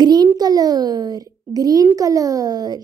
green color green color.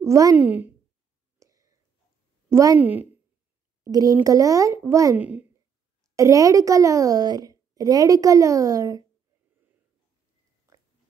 One. One. Green color one. Red color red color.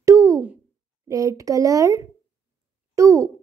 Two. Red color two.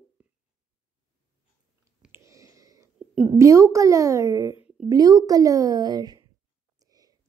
Blue color blue color.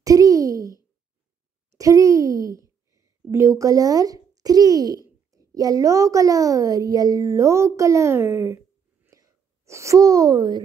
Three. Three. Blue color three yellow color yellow color. Four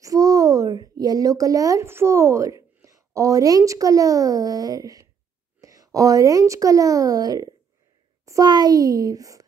four yellow color four. Orange color orange color. Five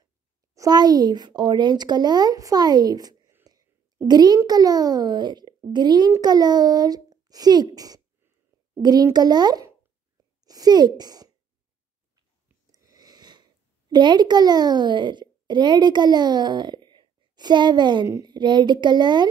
five orange color five. Green color green color six. Green color six red color red color seven. Red color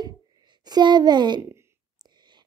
seven.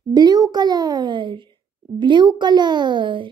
Blue color blue color.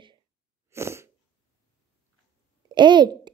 Eight.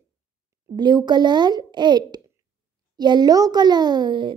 Blue color eight. Yellow color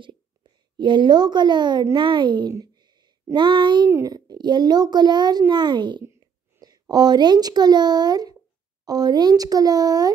yellow color nine. Nine yellow color nine. Orange color orange color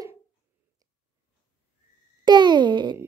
ten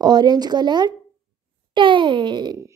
orange colour ten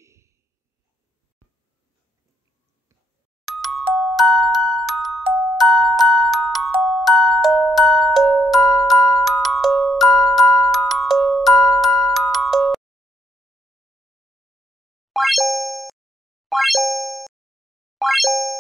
Bye.